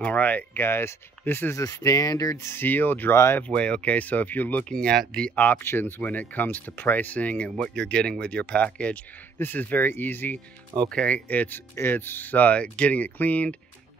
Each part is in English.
All right, guys, this is a standard seal driveway, okay? So if you're looking at the options when it comes to pricing and what you're getting with your package, this is very easy, okay? It's, it's uh, getting it cleaned,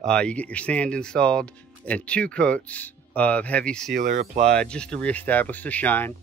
uh, you get your sand installed, and two coats of heavy sealer applied just to reestablish the shine.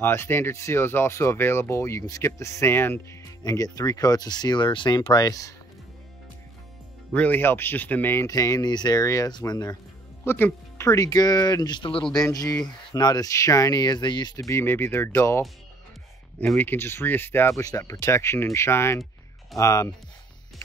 Uh, standard seal is also available. You can skip the sand and get three coats of sealer, same price really helps just to maintain these areas when they're looking pretty good and just a little dingy, not as shiny as they used to be. Maybe they're dull. And we can just reestablish that protection and shine. Um,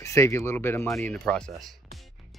save you a little bit of money in the process.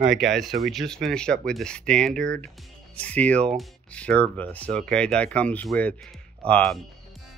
All right, guys, so we just finished up with the standard seal service. Okay, that comes with um,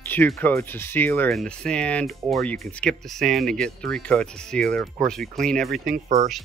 two coats of sealer in the sand, or you can skip the sand and get three coats of sealer. Of course, we clean everything first.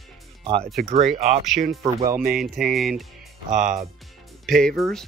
Uh, it's a great option for well-maintained uh, pavers.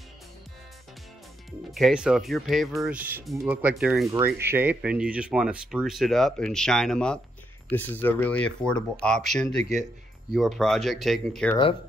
Okay, so if your pavers look like they're in great shape and you just want to spruce it up and shine them up, this is a really affordable option to get your project taken care of.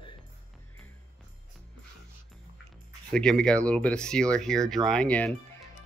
So again, we got a little bit of sealer here drying in,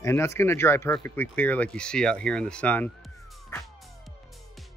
and that's going to dry perfectly clear like you see out here in the sun.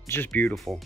Just beautiful.